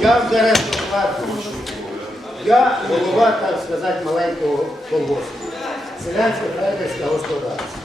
Я вам зараз. Я голова, так сказати, маленького колгоспу. Селянське фермерське господарство.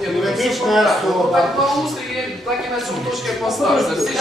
Ні, ну Юридична. Ну, особа. Так на устрій, так і на цьому точці поставиться. Всі.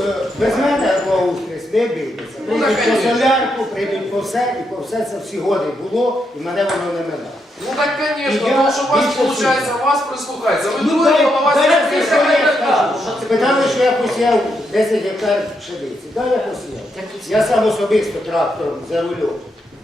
Е, Без мене благоустрість не обійдеться. Ну, Прийдуть по солярку, прийдуть по все, і по все це всі годи було, і мене воно не минає. Ну так, звісно, тому що вас, більше виходить, вас прислухається. Ви Ну, другий дай- голова дай я сесії, своє я скажу. Спитали, що я посіяв 10 гектар пшениці. Да, я посіяв. Я сам особисто трактором за рулем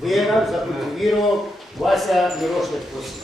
виграв, закультивував, Вася Мірошник посів.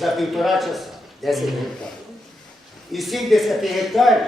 За півтора часа 10 гектарів. Із цих 10 гектарів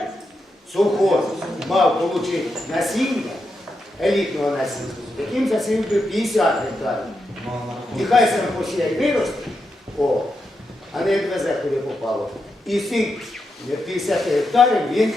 совхоз мав отримати насіння, елітного насіння, яким засів би 50 гектарів. І хай сам посіяй виросте, о, а не відвезе, куди попало. І з цих 50 гектарів він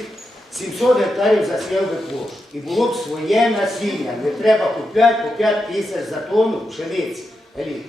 700 гектарів засіяв би площ. І було б своє насіння. Не треба купляти по 5 тисяч за тонну пшениці. Елітної.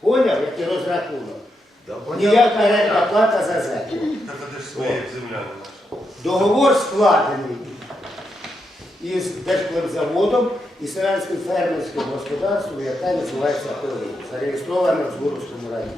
Поняв, який розрахунок? Ніяка рентна плата за землю. Так это ж своя земля. Договор складений із Держплемзаводом і селянським фермерським господарством, яке називається ПО, зареєстровано в Згуровському районі.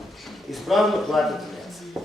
І справно платить ВЕЦ.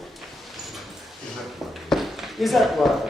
І зарплата.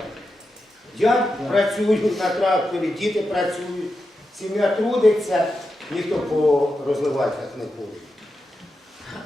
Я працюю на тракторі, діти працюють, сім'я трудиться, ніхто по розливайках не ходить.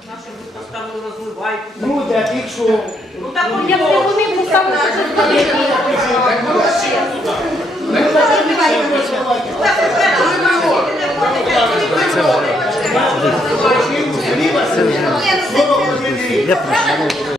Наші поставили розливайку. Ну, для тих, що Ну так от Як я не вони поставили, що вони